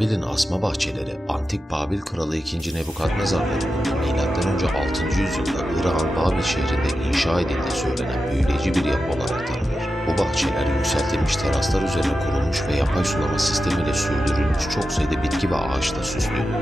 Babil'in asma bahçeleri, antik Babil kralı 2. Nebukadnezar döneminde M.Ö. 6. yüzyılda İran Babil şehrinde inşa edildiği söylenen büyüleyici bir yapı olarak tanınır. Bu bahçeler yükseltilmiş teraslar üzerine kurulmuş ve yapay sulama sistemiyle sürdürülmüş çok sayıda bitki ve ağaçla süslüydü.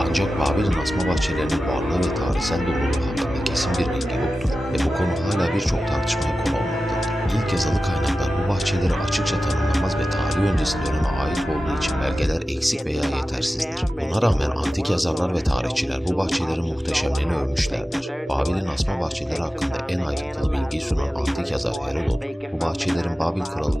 Ancak Babil'in asma bahçelerinin varlığı ve tarihsel doğruluğu hakkında kesin bir bilgi yoktur ve bu konu hala birçok tartışmaya konu olmaktadır. İlk yazılı kaynaklar bu bahçeleri açıkça tanımlamaz ve tarih öncesi döneme ait olduğu için belgeler eksik veya yetersizdir. Buna rağmen antik yazarlar ve tarihçiler bu bahçelerin muhteşemliğini övmüşlerdir. Babil'in asma bahçeleri hakkında en ayrıntılı bilgiyi sunan antik yazar Herodot, bu bahçelerin Babil kralı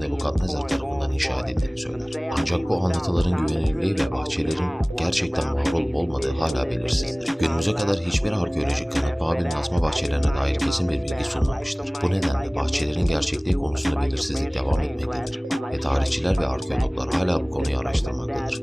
Nebukadnezar tarafından inşa edildiğini söyler. Ancak bu anlatıların güvenilirliği ve bahçelerin gerçekten var olup olmadığı hala belirsizdir. Günümüze kadar hiçbir arkeolojik kanıt Babil'in asma bahçelerine dair kesin bir bilgi sunmamıştır. Bu nedenle bahçelerin gerçekliği konusunda belirsizlik devam etmektedir ve tarihçiler ve arkeologlar hala bu konuyu araştırmaktadır.